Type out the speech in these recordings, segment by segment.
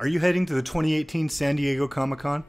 Are you heading to the 2018 San Diego Comic Con?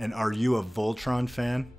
And are you a Voltron fan?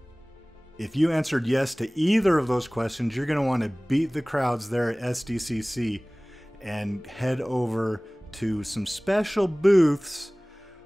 If you answered yes to either of those questions, you're going to want to beat the crowds there at SDCC and head over to some special booths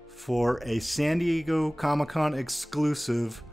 for a San Diego Comic Con exclusive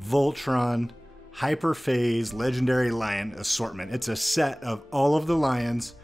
Voltron Hyperphase Legendary Lion assortment. It's a set of all of the lions.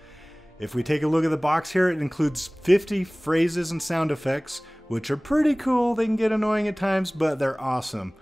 If we take a look at the box here, it includes 50 phrases and sound effects, which are pretty cool. They can get annoying at times, but they're awesome.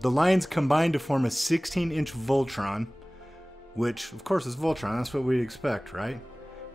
The lines combine to form a 16 inch Voltron, which, of course, is Voltron. That's what we'd expect, right?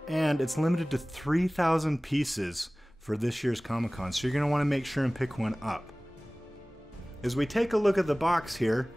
And it's limited to 3,000 pieces for this year's Comic Con, so you're going to want to make sure and pick one up. As we take a look at the box here,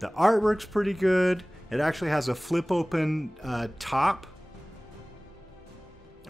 the artwork's pretty good. It actually has a flip open uh, top.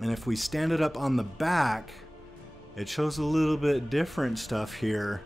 And if we stand it up on the back, it shows a little bit different stuff here.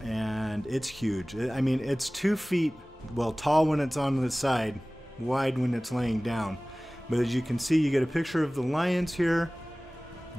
And it's huge. I mean, it's two feet, well, tall when it's on the side, wide when it's laying down. But as you can see, you get a picture of the lions here.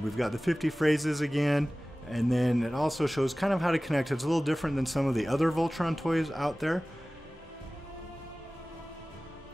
We've got the 50 phrases again. And then it also shows kind of how to connect. It's a little different than some of the other Voltron toys out there.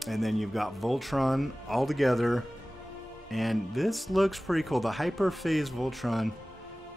And then you've got Voltron all together. And this looks pretty cool. The Hyperphase Voltron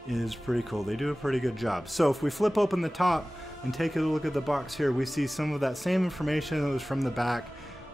is pretty cool. They do a pretty good job. So if we flip open the top and take a look at the box here, we see some of that same information that was from the back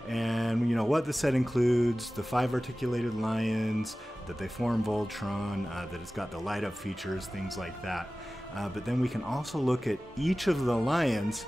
and you know what the set includes the five articulated lions that they form voltron uh, that it's got the light up features things like that uh, but then we can also look at each of the lions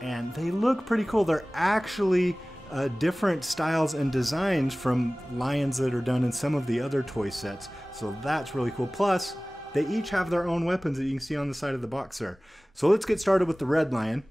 and they look pretty cool they're actually uh, different styles and designs from lions that are done in some of the other toy sets so that's really cool plus they each have their own weapons that you can see on the side of the box there so let's get started with the red lion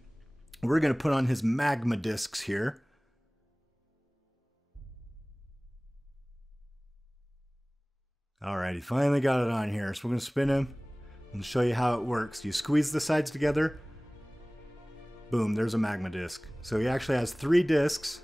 we're going to put on his magma discs here Alright, he finally got it on here. So we're going to spin him and show you how it works. You squeeze the sides together. Boom, there's a magma disc. So he actually has three discs.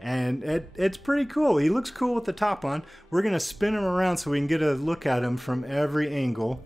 And it, it's pretty cool. He looks cool with the top on. We're going to spin him around so we can get a look at him from every angle.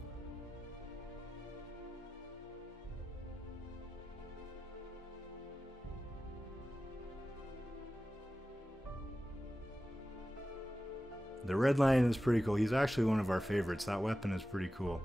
The red lion is pretty cool. He's actually one of our favorites. That weapon is pretty cool.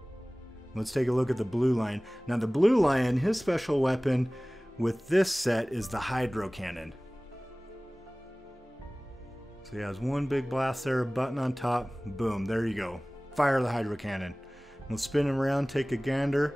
Let's take a look at the blue lion. Now the blue lion, his special weapon with this set is the hydro cannon. So he has one big blast there, button on top, boom, there you go. Fire the hydro cannon. We'll spin him around, take a gander.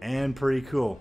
and pretty cool.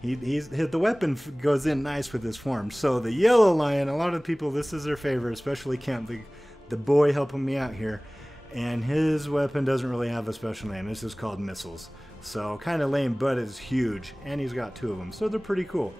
He, he's hit the weapon goes in nice with his form. So the yellow lion, a lot of people, this is their favorite, especially Kemp, the, the boy helping me out here. And his weapon doesn't really have a special name. This is called missiles. So kind of lame, but it's huge. And he's got two of them, so they're pretty cool.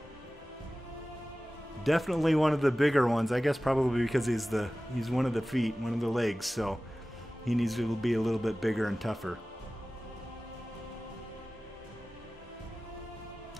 Definitely one of the bigger ones. I guess probably because he's the he's one of the feet, one of the legs. So he needs to be a little bit bigger and tougher.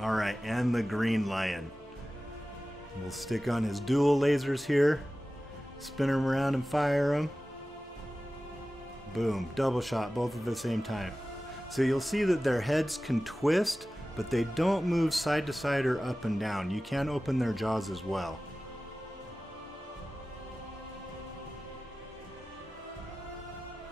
Alright, and the green lion. We'll stick on his dual lasers here. Spin him around and fire him. Boom, double shot, both at the same time. So you'll see that their heads can twist, but they don't move side to side or up and down. You can open their jaws as well.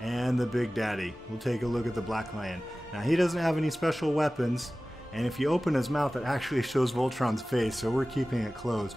And the Big Daddy. We'll take a look at the Black Lion. Now he doesn't have any special weapons, and if you open his mouth, it actually shows Voltron's face, so we're keeping it closed.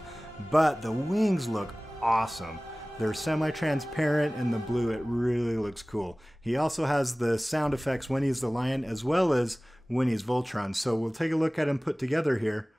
But the wings look awesome. They're semi-transparent in the blue. It really looks cool. He also has the sound effects when he's the lion as well as when he's Voltron. So we'll take a look at him put together here.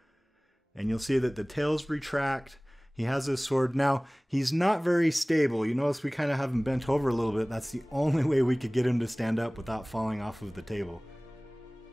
And you'll see that the tails retract. He has his sword. Now, he's not very stable. You notice we kind of have him bent over a little bit. That's the only way we could get him to stand up without falling off of the table.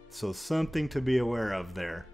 So something to be aware of there.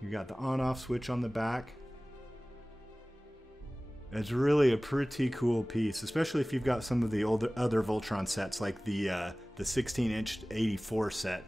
You got the on-off switch on the back. It's really a pretty cool piece, especially if you've got some of the older other Voltron sets, like the uh, the 16-inch 84 set.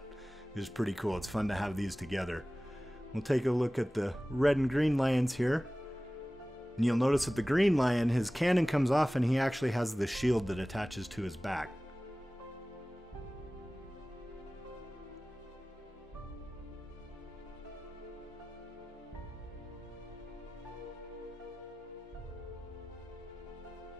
is pretty cool. It's fun to have these together. We'll take a look at the red and green lions here. And you'll notice that the green lion, his cannon comes off and he actually has the shield that attaches to his back.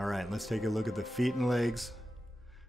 All right, let's take a look at the feet and legs.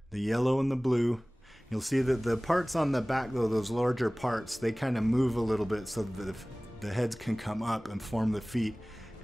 The yellow and the blue. You'll see that the parts on the back, though, those larger parts, they kind of move a little bit so that the, the heads can come up and form the feet.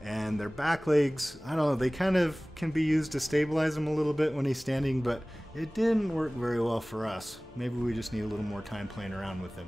And their back legs, I don't know, they kind of can be used to stabilize him a little bit when he's standing, but it didn't work very well for us. Maybe we just need a little more time playing around with him.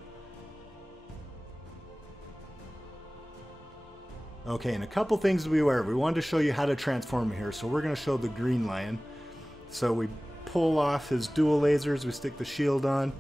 Okay, and a couple things to be aware of. We wanted to show you how to transform here, so we're going to show the green lion. So we pull off his dual lasers, we stick the shield on,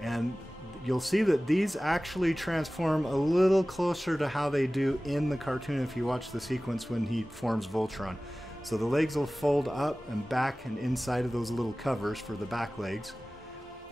and you'll see that these actually transform a little closer to how they do in the cartoon if you watch the sequence when he forms Voltron. So the legs will fold up and back and inside of those little covers for the back legs.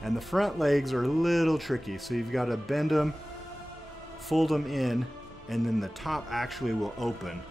And the front legs are a little tricky, so you've got to bend them, fold them in, and then the top actually will open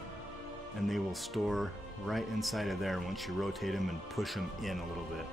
and they will store right inside of there once you rotate them and push them in a little bit.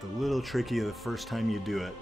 The little tricky the first time you do it,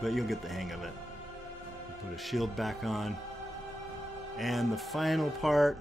but you'll get the hang of it. Put a shield back on. And the final part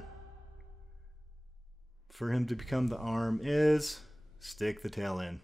for him to become the arm is stick the tail in.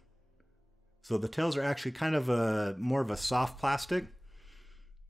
So the tails are actually kind of a more of a soft plastic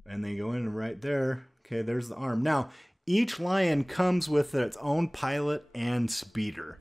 and they go in right there. Okay, there's the arm. Now, each lion comes with its own pilot and speeder.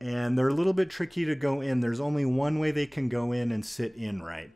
And they're a little bit tricky to go in. There's only one way they can go in and sit in right.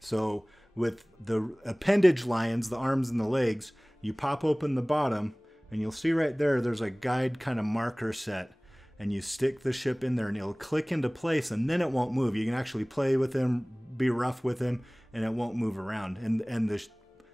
So with the appendage lions, the arms and the legs, you pop open the bottom and you'll see right there, there's a guide kind of marker set and you stick the ship in there and it'll click into place and then it won't move. You can actually play with him, be rough with him, and it won't move around. And and the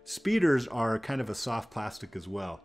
speeders are kind of a soft plastic as well.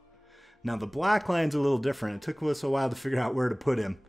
Now the black line's a little different. It took us a while to figure out where to put him.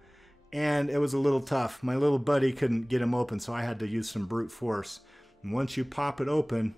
And it was a little tough. My little buddy couldn't get him open, so I had to use some brute force. And once you pop it open,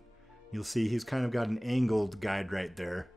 you'll see he's kind of got an angled guide right there.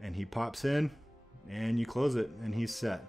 And he pops in, and you close it, and he's set.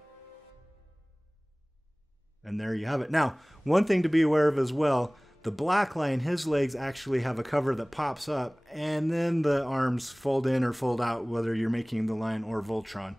And there you have it. Now, one thing to be aware of as well the black lion, his legs actually have a cover that pops up, and then the arms fold in or fold out, whether you're making the lion or Voltron.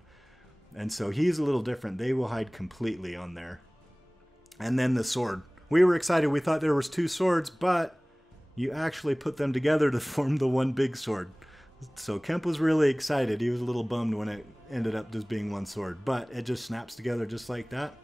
And so he's a little different. They will hide completely on there. And then the sword. We were excited. We thought there was two swords, but you actually put them together to form the one big sword. So Kemp was really excited. He was a little bummed when it ended up just being one sword, but it just snaps together just like that.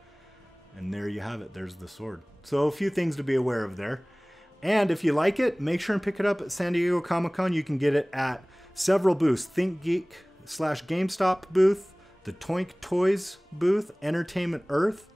And there you have it. There's the sword. So a few things to be aware of there. And if you like it, make sure and pick it up at San Diego Comic Con. You can get it at several booths. ThinkGeek slash GameStop booth, the Toynk Toys booth, Entertainment Earth,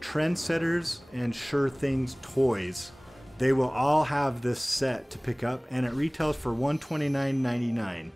Trendsetters, and Sure Things Toys. They will all have this set to pick up, and it retails for $129.99.